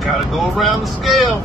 go around the scale.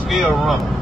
Scale runner.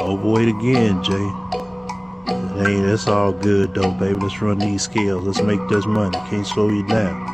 Overweight again, Jay. Hey, that's all good though, baby. Let's run these scales. Let's make this money. Can't slow you down.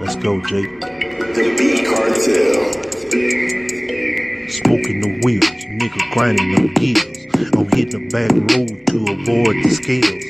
Let's go, Jay. The B Cartel. Smoking the wheels, nigga grinding them gears. I'm hitting the back road to avoid the scales.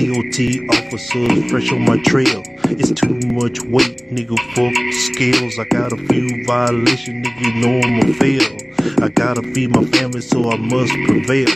DOT officers fresh on my trail. It's too much weight, nigga. Fuck the scales. I got a few violations, nigga. You know I'ma fail. I gotta feed my family, so I must prevail.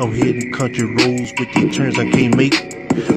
I'm hitting country roads with these turns I can't make.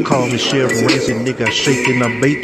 Call me Sheriff Ramsey, nigga. I shake and I bake.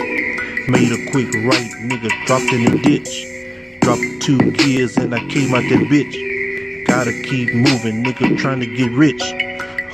Made a quick right, nigga. Dropped in the ditch. Dropped two gears and I came out that bitch. Gotta keep moving, nigga, trying to get rich.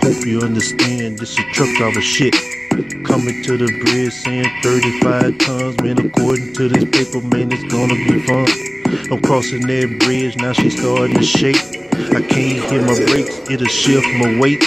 Hope you understand, this a truck driver shit. Coming to the bridge saying 35 tons, man, according to this paper, man, it's gonna be fun. I'm crossing that bridge, now she starting to shake. I can't hit my brakes, it'll shift my weight.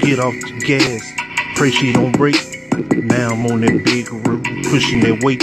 Get off the gas, pray she don't break. Now I'm on that big road, pushing that weight.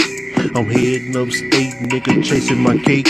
I'm heading upstate, nigga, chasing my cake.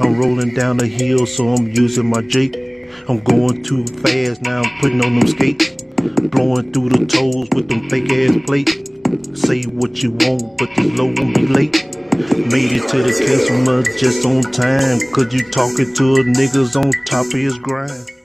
I'm rolling down the hill, so I'm using my Jake. I'm going too fast, now I'm putting on them skates. Blowing through the toes with them fake ass plates. Say what you want, but this low won't be late. Made it to the customer just on time, cause you talking to a niggas on top of his grind.